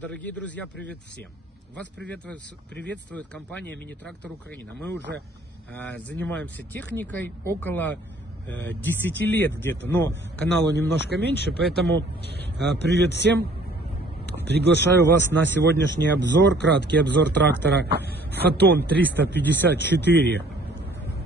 Дорогие друзья, привет всем! Вас приветствует, приветствует компания Мини-Трактор Украина. Мы уже э, занимаемся техникой около э, 10 лет где-то, но каналу немножко меньше, поэтому э, привет всем! Приглашаю вас на сегодняшний обзор, краткий обзор трактора Photon 354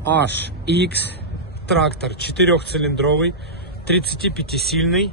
HX. Трактор четырехцилиндровый, 35-сильный,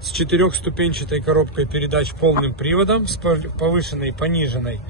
с четырехступенчатой коробкой передач полным приводом, с повышенной, пониженной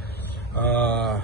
э,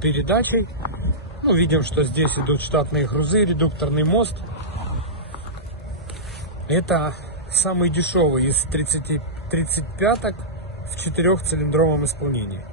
передачей. Ну, видим, что здесь идут штатные грузы, редукторный мост. Это самый дешевый из 30, 35 в четырехцилиндровом исполнении.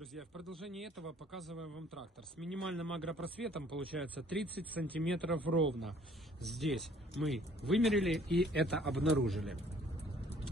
Друзья, в продолжении этого показываем вам трактор с минимальным агропросветом, получается 30 сантиметров ровно. Здесь мы вымерили и это обнаружили.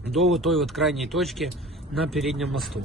До вот той вот крайней точки на переднем мосту.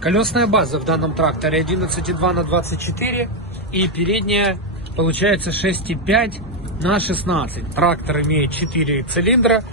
Колесная база в данном тракторе 11,2 на 24 и передняя получается 6,5 на 16. Трактор имеет 4 цилиндра,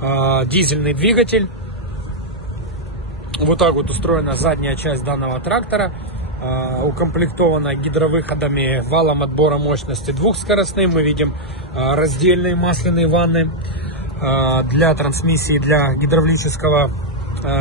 э, дизельный двигатель вот так вот устроена задняя часть данного трактора. Uh, укомплектована гидровыходами, валом отбора мощности двухскоростным. Мы видим uh, раздельные масляные ванны uh, для трансмиссии, для гидравлического,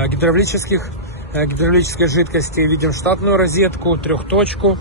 гидравлических, гидравлической жидкости. Видим штатную розетку, трехточку.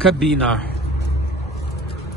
Кабина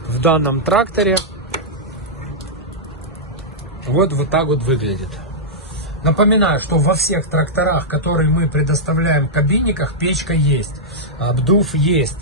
в данном тракторе вот вот так вот выглядит. Напоминаю, что во всех тракторах, которые мы предоставляем в кабинниках, печка есть, обдув есть.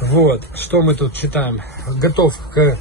Вот, что мы тут читаем? Готов, к,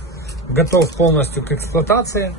готов полностью к эксплуатации.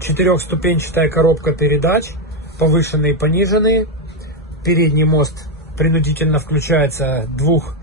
Четырехступенчатая коробка передач, повышенные и пониженные. Передний мост принудительно включается двух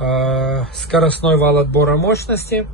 э, скоростной вал отбора мощности.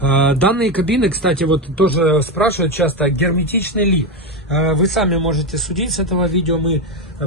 А, данные кабины, кстати, вот тоже спрашивают часто, герметичны ли. А, вы сами можете судить с этого видео. Мы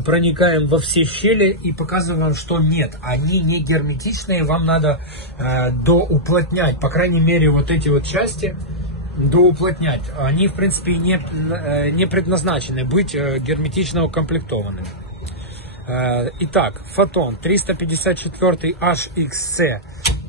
проникаем во все щели и показываем вам, что нет, они не герметичные. Вам надо доуплотнять, по крайней мере, вот эти вот части доуплотнять. Они, в принципе, не, э, не предназначены быть э, герметично укомплектованными. Итак, Фотон 354 HXC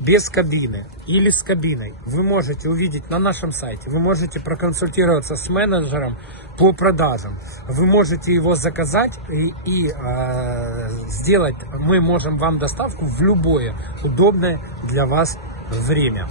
без кабины или с кабиной, вы можете увидеть на нашем сайте, вы можете проконсультироваться с менеджером по продажам, вы можете его заказать и, и э, сделать, мы можем вам доставку в любое удобное для вас время.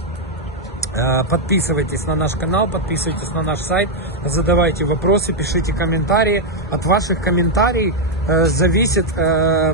Э, подписывайтесь на наш канал, подписывайтесь на наш сайт, задавайте вопросы, пишите комментарии. От ваших комментариев э, зависит э,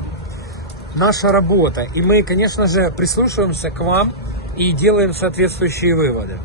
наша работа. И мы, конечно же, прислушиваемся к вам и делаем соответствующие выводы.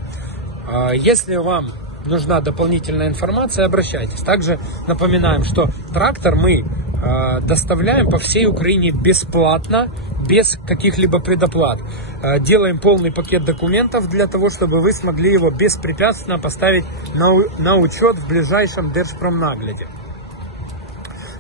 А, если вам нужна дополнительная информация, обращайтесь. Также напоминаем, что трактор мы а, доставляем по всей Украине бесплатно, без каких-либо предоплат. А, делаем полный пакет документов для того, чтобы вы смогли его беспрепятственно поставить на, на учет в ближайшем Держпромнагляде.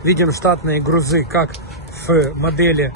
Видим штатные грузы как в модели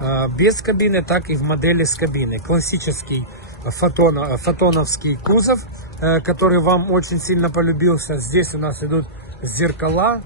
э, без кабины, так и в модели с кабиной. Классический фотон, фотоновский кузов, э, который вам очень сильно полюбился. Здесь у нас идут зеркала,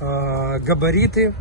э, габариты.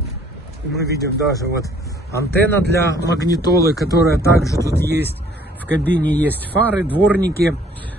Мы видим даже вот антенна для магнитолы, которая также тут есть. В кабине есть фары, дворники.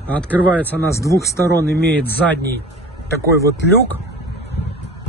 Открывается она с двух сторон, имеет задний такой вот люк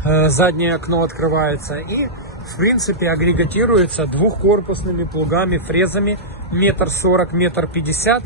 Э, заднее окно открывается и в принципе агрегатируется двухкорпусными плугами, фрезами метр сорок, метр пятьдесят,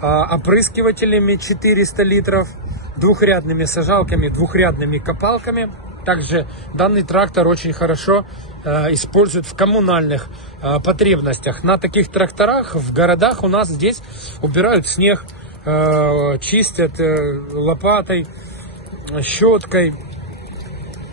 а, опрыскивателями 400 литров, двухрядными сажалками, двухрядными копалками. Также данный трактор очень хорошо э, используют в коммунальных э, потребностях. На таких тракторах в городах у нас здесь убирают снег, э, чистят э, лопатой, щеткой,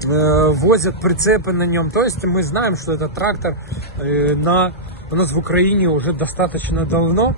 возят прицепы на нем. То есть мы знаем, что этот трактор э, на, у нас в Украине уже достаточно давно.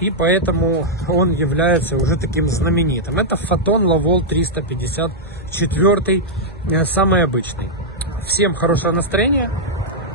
И поэтому он является уже таким знаменитым. Это Фотон Лавол 354, э, самый обычный. Всем хорошего настроения,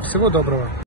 всего доброго.